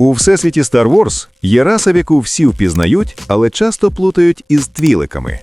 У всесвіті Star Wars є раса, яку всі впізнають, але часто плутають із твіликами.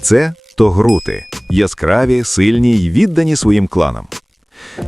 Це тогрути, яскраві, сильні й віддані своїм кланам.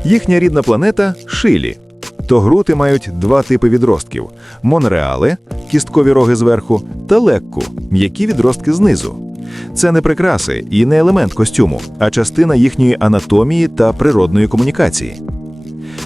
Їхня рідна планета Шилі. Тогрути мають два типи відростків: монреали, кісткові роги зверху, та лекку, м'які відростки знизу. Це не прикраси і не елемент костюму, а частина їхньої анатомії та природної комунікації.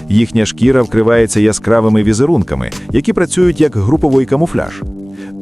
Їхня шкіра вкривається яскравими візерунками, які працюють як груповий камуфляж.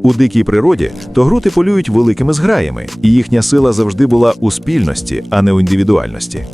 У дикій природі тогрути полюють великими зграями, і їхня сила завжди була у спільності, а не у індивідуальності.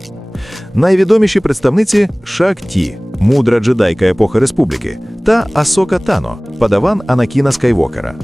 Найвідоміші представниці Шак-Ті, мудра джедайка епохи республіки, та Асока Тано, падаван Анакіна Скайвокера.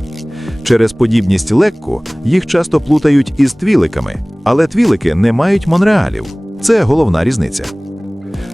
Через подібність лекку їх часто плутають із твіликами, але твілики не мають монреалів. Це головна різниця.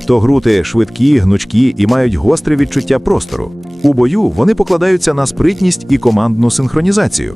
Тогрути швидкі, гнучкі і мають гостре відчуття простору. У бою вони покладаються на спритність і командну синхронізацію.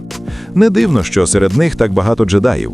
Не дивно, що серед них так багато джедаїв.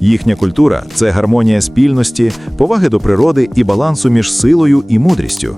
Їхня культура це гармонія спільності, поваги до природи і балансу між силою і мудрістю.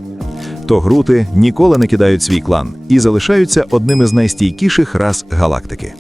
Тогрути ніколи не кидають свій клан і залишаються одними з найстійкіших рас галактики.